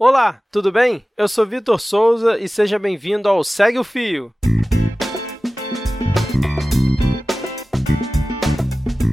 Olá, tudo bem? Eu sou Vitor Souza e seja bem-vindo ao Segue o Fio.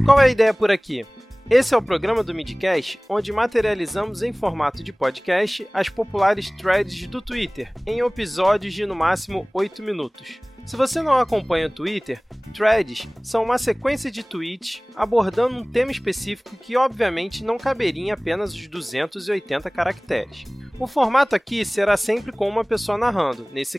Qual é a ideia por aqui? Esse é o programa do Midcast, onde materializamos em formato de podcast as populares threads do Twitter, em episódios de no máximo 8 minutos. Se você não acompanha o Twitter, threads são uma sequência de tweets abordando um tema específico que obviamente não caberia em apenas os 280 caracteres. O formato aqui será sempre com uma pessoa narrando, nesse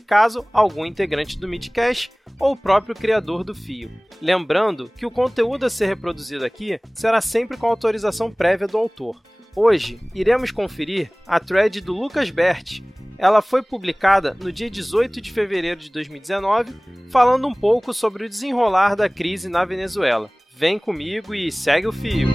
caso, algum integrante do Midcast ou o próprio criador do fio. Lembrando que o conteúdo a ser reproduzido aqui será sempre com autorização prévia do autor. Hoje, iremos conferir a thread do Lucas Bert. Ela foi publicada no dia 18 de fevereiro de 2019, falando um pouco sobre o desenrolar da crise na Venezuela. Vem comigo e segue o fio.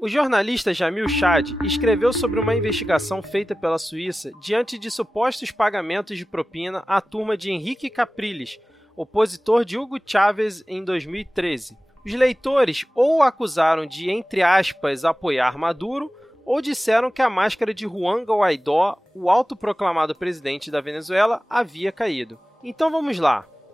O jornalista Jamil Chad escreveu sobre uma investigação feita pela Suíça diante de supostos pagamentos de propina à turma de Henrique Capriles, opositor de Hugo Chávez em 2013. Os leitores ou acusaram de, entre aspas, apoiar Maduro, ou disseram que a máscara de Juan Guaidó, o autoproclamado presidente da Venezuela, havia caído. Então vamos lá.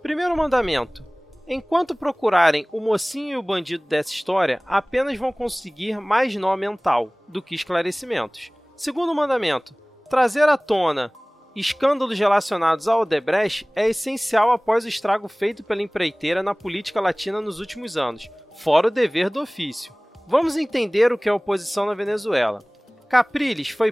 Primeiro mandamento: Enquanto procurarem o mocinho e o bandido dessa história, apenas vão conseguir mais nó mental do que esclarecimentos. Segundo mandamento: trazer à tona escândalos relacionados ao Odebrecht é essencial após o estrago feito pela empreiteira na política latina nos últimos anos, fora o dever do ofício. Vamos entender o que é oposição na Venezuela. Capriles foi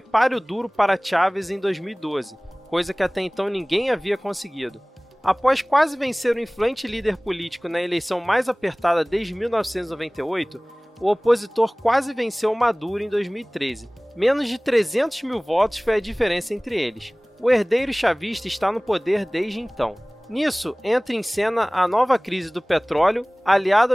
páreo duro para Chávez em 2012, coisa que até então ninguém havia conseguido. Após quase vencer o influente líder político na eleição mais apertada desde 1998, o opositor quase venceu Maduro em 2013. Menos de 300 mil votos foi a diferença entre eles. O herdeiro chavista está no poder desde então. Nisso, entra em cena a nova crise do petróleo, aliada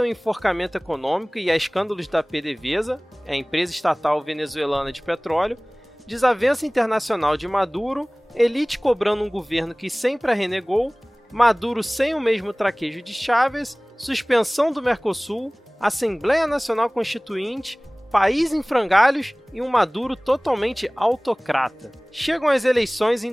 ao enforcamento econômico e a escândalos da PDVSA, a empresa estatal venezuelana de petróleo, desavença internacional de Maduro, elite cobrando um governo que sempre a renegou Maduro sem o mesmo traquejo de Chávez, suspensão do Mercosul, Assembleia Nacional Constituinte, país em frangalhos e um Maduro totalmente autocrata. Chegam as eleições em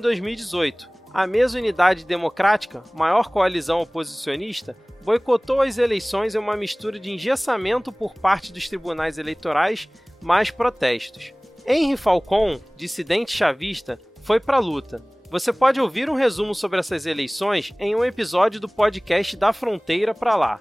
2018. A mesma Unidade Democrática, maior coalizão oposicionista, boicotou as eleições em uma mistura de engessamento por parte dos tribunais eleitorais mais protestos. Henry Falcon, dissidente chavista, foi para a luta, você pode ouvir um resumo sobre essas eleições em um episódio do podcast Da Fronteira para Lá.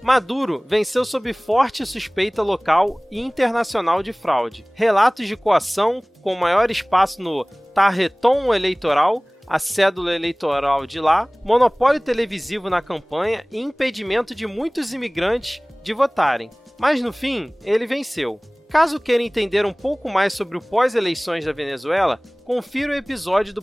Maduro venceu sob forte suspeita local e internacional de fraude. Relatos de coação, com maior espaço no tarretom eleitoral, a cédula eleitoral de lá, monopólio televisivo na campanha e impedimento de muitos imigrantes de votarem. Mas no fim, ele venceu. Caso queira entender um pouco mais sobre o pós-eleições da Venezuela, confira o episódio do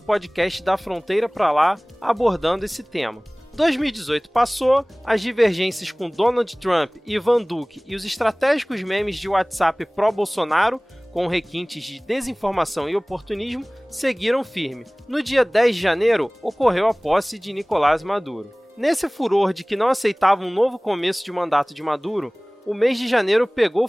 podcast Da Fronteira para Lá abordando esse tema. 2018 passou, as divergências com Donald Trump, Ivan Duque e os estratégicos memes de WhatsApp pró-Bolsonaro, com requintes de desinformação e oportunismo, seguiram firme. No dia 10 de janeiro, ocorreu a posse de Nicolás Maduro. Nesse furor de que não aceitava um novo começo de mandato de Maduro, o mês de janeiro pegou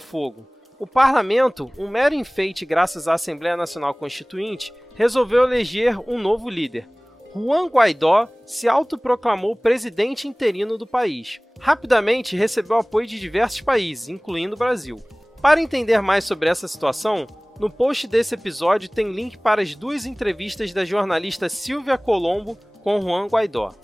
fogo. O parlamento, um mero enfeite graças à Assembleia Nacional Constituinte, resolveu eleger um novo líder. Juan Guaidó se autoproclamou presidente interino do país. Rapidamente recebeu apoio de diversos países, incluindo o Brasil. Para entender mais sobre essa situação, no post desse episódio tem link para as duas entrevistas da jornalista Silvia Colombo com Juan Guaidó.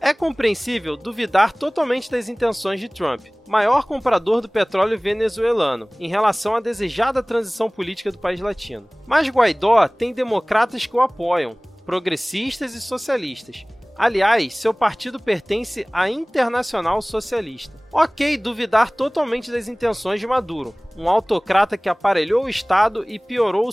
É compreensível duvidar totalmente das intenções de Trump, maior comprador do petróleo venezuelano, em relação à desejada transição política do país latino. Mas Guaidó tem democratas que o apoiam, progressistas e socialistas, Aliás, seu partido pertence à Internacional Socialista. Ok duvidar totalmente das intenções de Maduro, um autocrata que aparelhou o Estado e piorou o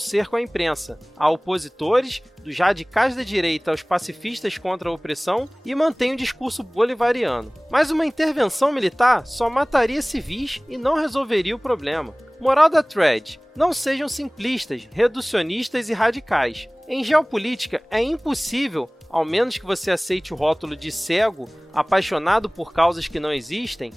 cerco à imprensa, a opositores, dos radicais da direita aos pacifistas contra a opressão e mantém o discurso bolivariano. Mas uma intervenção militar só mataria civis e não resolveria o problema. Moral da thread: não sejam simplistas, reducionistas e radicais. Em geopolítica, é impossível ao menos que você aceite o rótulo de cego, apaixonado por causas que não existem,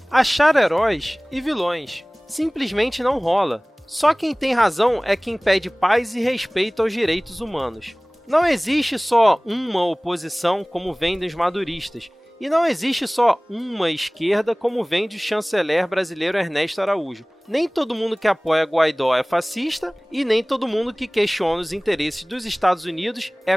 achar heróis e vilões. Simplesmente não rola. Só quem tem razão é quem pede paz e respeito aos direitos humanos. Não existe só uma oposição como vem dos maduristas, e não existe só uma esquerda como vem do chanceler brasileiro Ernesto Araújo. Nem todo mundo que apoia Guaidó é fascista e nem todo mundo que questiona os interesses dos Estados Unidos é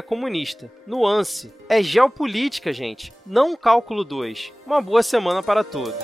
comunista. Nuance. É geopolítica, gente, não cálculo 2. Uma boa semana para todos.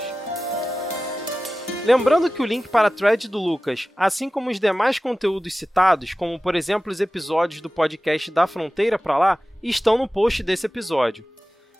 Lembrando que o link para a thread do Lucas, assim como os demais conteúdos citados, como por exemplo os episódios do podcast Da Fronteira para lá, estão no post desse episódio.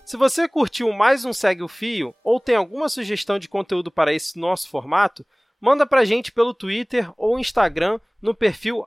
Se você curtiu mais um Segue o Fio ou tem alguma sugestão de conteúdo para esse nosso formato, manda pra gente pelo Twitter ou Instagram no perfil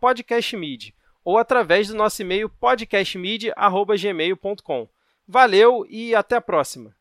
podcastmid ou através do nosso e-mail podcastmid.gmail.com. Valeu e até a próxima!